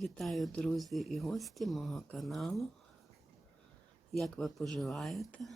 Вітаю, друзі і гості мого каналу. Як ви поживаєте?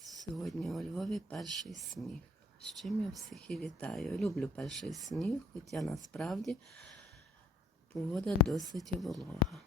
Сьогодні у Львові перший сніг. З чим я всіх і вітаю. Люблю перший сніг, хоча насправді погода досить волога.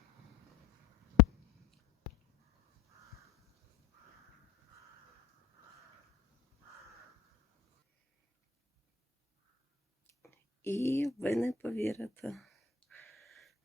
І ви не повірите,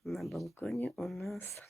на балконі у нас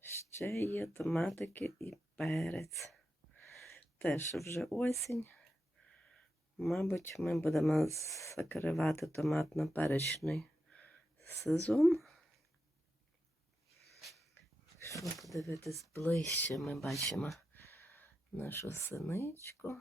ще є томатики і перець. Теж вже осінь. Мабуть, ми будемо закривати томатно-перечний сезон. Якщо подивитись ближче, ми бачимо нашу синичку.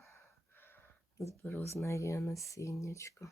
Зберу з неї насіннячко.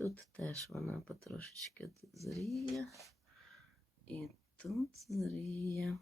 Тут теж вона потрошечки зріє. І тут зріє.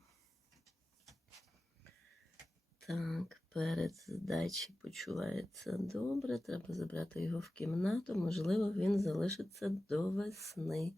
Так, перець з дачі почувається добре. Треба забрати його в кімнату. Можливо, він залишиться до весни.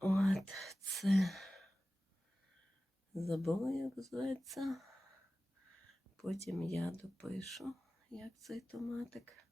От це забула, як зветься. Потім я допишу, як цей томатик.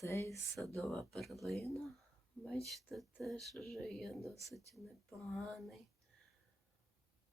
Цей садова перлина, бачите, теж вже є досить непоганий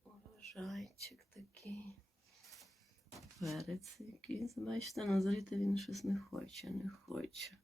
урожайчик такий. Перець якийсь, бачите, назріти він щось не хоче, не хоче.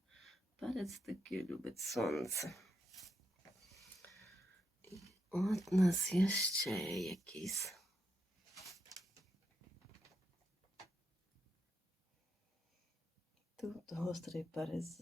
Перець такий любить сонце. І от у нас є ще якийсь. Тут гострий перець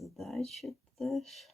теж.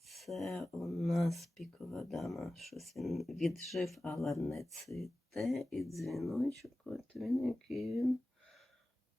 Це у нас пікова дама. Щось він віджив, але не цвіте. І дзвіночок, от він, який він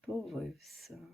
повився.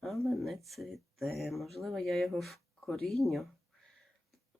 Але не цвіте. Можливо, я його вкоріню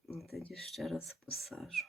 і тоді ще раз посажу.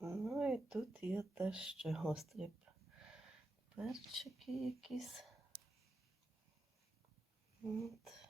Ну і тут є теж ще гострі перчики якісь. От.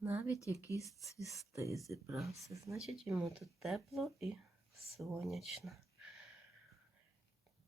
Навіть якийсь цвісти зібрався. Значить, йому тут тепло і сонячно.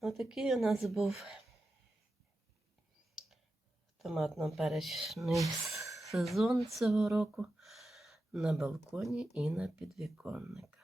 Отакий у нас був томатно-перечний сезон цього року на балконі і на підвіконниках.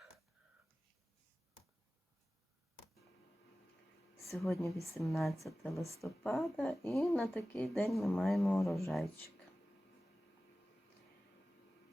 Сьогодні 18 листопада, і на такий день ми маємо урожайчик.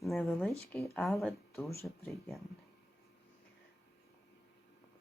Невеличкий, але дуже приємний.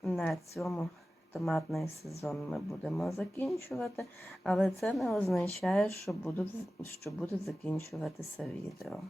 На цьому томатний сезон ми будемо закінчувати, але це не означає, що будуть, що будуть закінчуватися відео.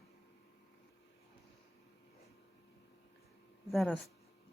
Зараз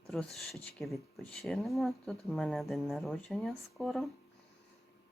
трошечки відпочинемо. Тут у мене день народження скоро.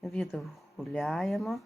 Відгуляємо.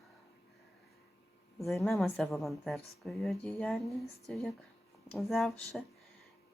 Займемося волонтерською діяльністю, як завжди.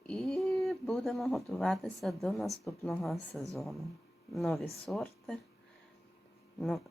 І будемо готуватися до наступного сезону. Нові сорти,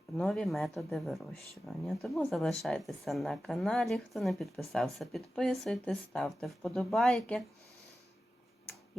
нові методи вирощування. Тому залишайтеся на каналі. Хто не підписався, підписуйтесь, ставте вподобайки.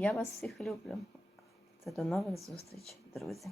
Я вас всіх люблю. Це до нових зустрічей, друзі.